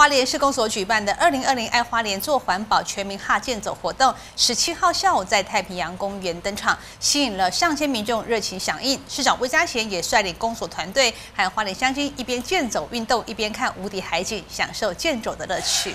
花莲市公所举办的二零二零爱花莲做环保全民哈健走活动，十七号下午在太平洋公园登场，吸引了上千民众热情响应。市长魏家贤也率领公所团队和花莲乡亲一边健走运动，一边看无敌海景，享受健走的乐趣。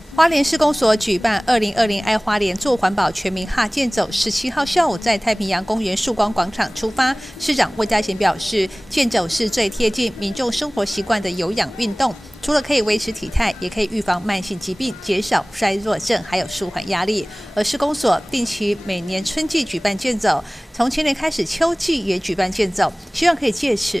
花莲施工所举办二零二零爱花莲做环保全民哈健走，十七号下午在太平洋公园曙光广场出发。市长魏家贤表示，健走是最贴近民众生活习惯的有氧运动，除了可以维持体态，也可以预防慢性疾病，减少衰弱症，还有舒缓压力。而施工所定期每年春季举办健走，从前年开始秋季也举办健走，希望可以借此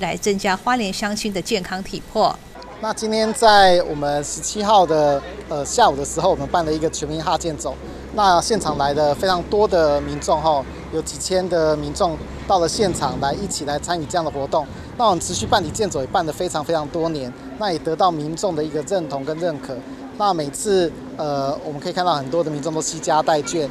来增加花莲乡亲的健康体魄。那今天在我们十七号的呃下午的时候，我们办了一个全民哈健走。那现场来的非常多的民众哈，有几千的民众到了现场来一起来参与这样的活动。那我们持续办理健走也办得非常非常多年，那也得到民众的一个认同跟认可。那每次呃我们可以看到很多的民众都惜家带眷。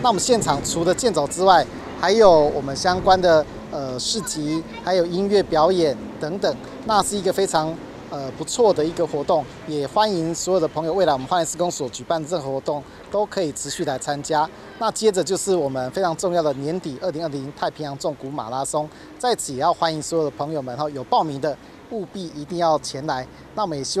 那我们现场除了健走之外，还有我们相关的呃市集，还有音乐表演等等。那是一个非常。呃，不错的一个活动，也欢迎所有的朋友，未来我们花莲施工所举办任何活动都可以持续来参加。那接着就是我们非常重要的年底二零二零太平洋重谷马拉松，在此也要欢迎所有的朋友们哈，有报名的务必一定要前来。那我们也希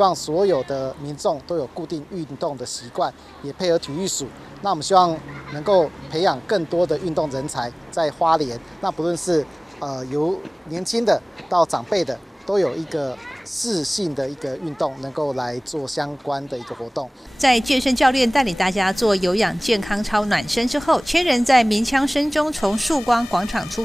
望所有的民众都有固定运动的习惯，也配合体育署。那我们希望能够培养更多的运动人才在花莲。那不论是呃由年轻的到长辈的。都有一个适性的一个运动，能够来做相关的一个活动。在健身教练带领大家做有氧健康操暖身之后，千人在鸣枪声中从曙光广场出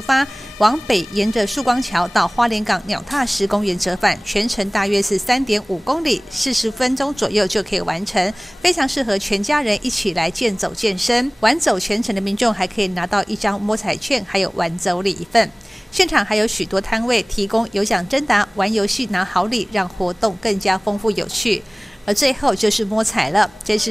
发，往北沿着曙光桥到花莲港鸟踏石公园折返，全程大约是三点五公里，四十分钟左右就可以完成，非常适合全家人一起来健走健身。玩走全程的民众还可以拿到一张摸彩券，还有玩走礼一份。现场还有许多摊位提供有奖征答、玩游戏拿好礼，让活动更加丰富有趣。而最后就是摸彩了，这是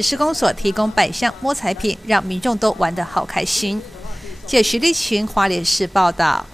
施工所提供百项摸彩品，让民众都玩得好开心。谢徐立群花莲市报道。